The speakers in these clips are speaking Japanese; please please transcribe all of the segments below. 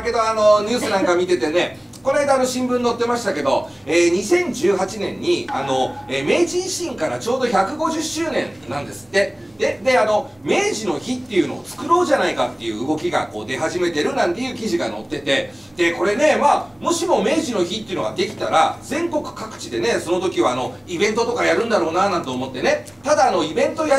だけどあのニュースなんか見ててねこの間の新聞載ってましたけど、えー、2018年にあの、えー、明治維新からちょうど150周年なんですって。でであの明治の日っていうのを作ろうじゃないかっていう動きがこう出始めてるなんていう記事が載ってて。でこれねまあもしも明治の日っていうのができたら全国各地でねその時はあのイベントとかやるんだろうななんて思ってね。ただあのイベントや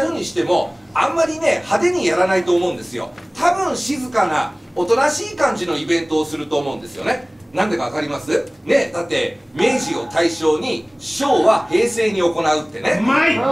るにしてもあんまりね派手にやらないと思うんですよ。多分静かなおとなしい感じのイベントをすると思うんですよね。なんでか分かります？ねだって明治を対象に昭和平成に行うってね。うまい！いや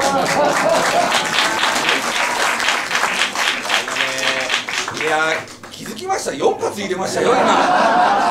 気づきました？4発入れましたよ今。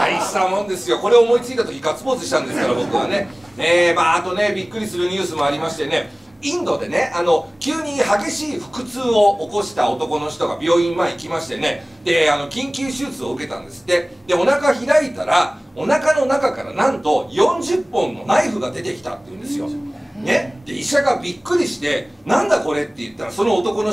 大したもんですよ。これ思いついた時ガッツポーズしたんですから僕はね。えー、まああとねびっくりするニュースもありましてねインドでねあの急に激しい腹痛を起こした男の人が病院前行きましてね。であの緊急手術を受けたんですって。でお腹開いたらお腹の中からなんと40本のナイフが出てきたって言うんですよ。ね、で医者がびっくりして「なんだこれ?」って言ったらその男の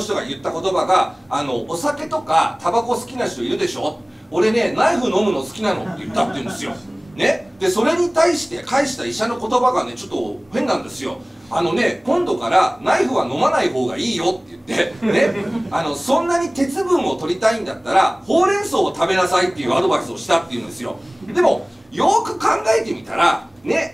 人が言った言葉が「あのお酒とかタバコ好きな人いるでしょ？俺ねナイフ飲むの好きなの」って言ったって言うんですよ。ね。でそれに対して返した医者の言葉がねちょっと変なんですよ。あのね今度からナイフは飲まない方がいいよって言ってね あのそんなに鉄分を取りたいんだったらほうれん草を食べなさいっていうアドバイスをしたっていうんですよ。でもよく考えてみたらね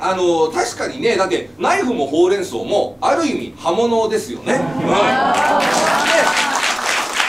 あの確かにねだってナイフもほうれん草もある意味刃物ですよね、うん、ね。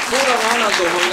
そうだななんて思いながら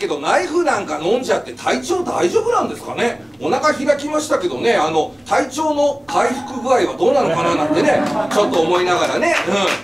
けどナイフなんか飲んじゃって体調大丈夫なんですかね？お腹開きましたけどねあの体調の回復具合はどうなのかななんてねちょっと思いながらね。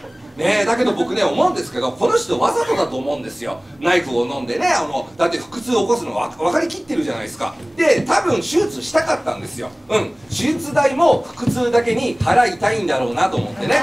うん。ねだけど僕ね思うんですけどこの人わざとだと思うんですよ。ナイフを飲んでねあのだって腹痛を起こすの分かりきってるじゃないですか。で多分手術したかったんですよ。うん。手術代も腹痛だけに払いたいんだろうなと思ってね、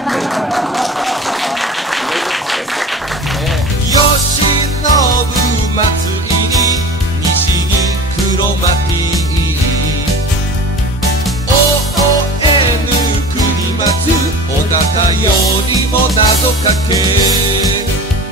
小高よりも謎かけ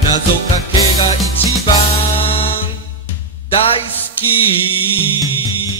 謎かけが一番大好き。